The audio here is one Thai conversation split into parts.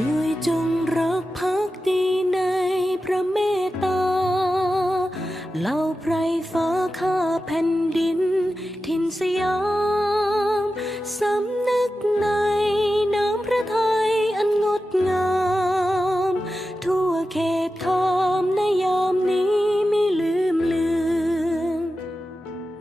ด้วยจงรักพักดีในพระเมตตาเหล่าไพรฟ้าข้าแผ่นดินทินสยามสำนึกในน้ำพระทัยอันงดงาม ทั่วเขตคามในยามนี้ไม่ลืมเลือน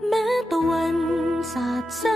แม้ตะวันสาดสง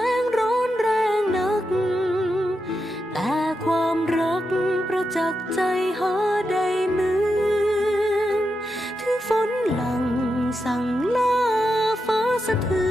ประจักใจหาได้เหมือนถึงฝนหลังสั่งลาฟ้าสะเทื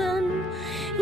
อน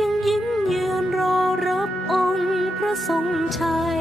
ยังยิ้มยืนรอรับองค์พระทรงชัย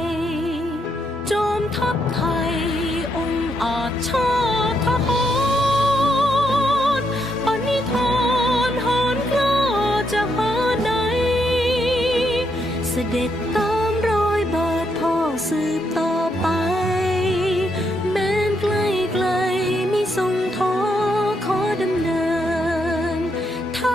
จอมทัพไทยองค์อาจชาติทหารปณิธานหานกล้าจะหาไหนเสด็จตามรอยบาทพ่อสืบต่อ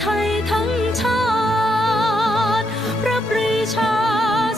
ไทยทั้งชาติพระปรีชา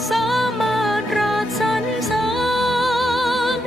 สามารถราชสรรเสริญ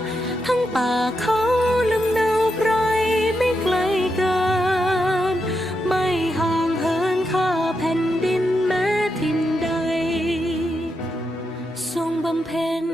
ทั้งป่าเขาลำเนาไพรไม่ไกลเกิน ไม่ห่างเหินข้าแผ่นดินแม้ทินใด ทรงบำเพ็ญ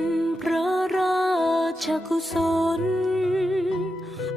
พระราชกุศล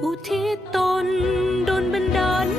อุทิศตนดลบันดาล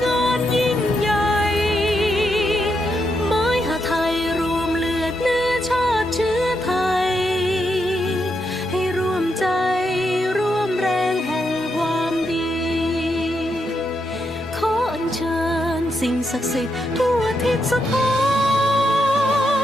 ญสิ่งศักดิ์สิทธิ์ทั่วทิศสถา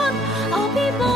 น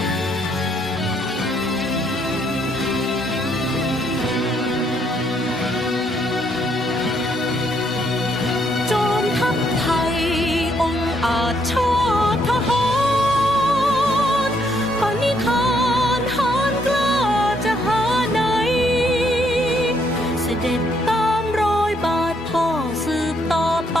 ตามรอยบาทพ่อสืบต่อไป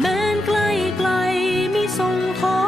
แม้นไกลไกลมิทรงท้อ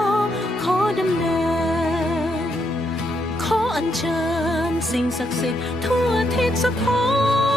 ขอดำเนิน ขออัญเชิญสิ่งศักดิ์สิทธิ์ทั่วทิศสถาน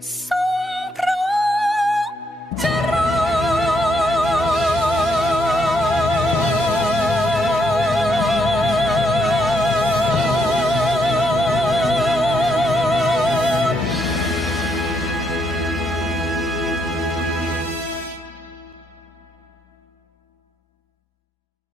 ค์ทร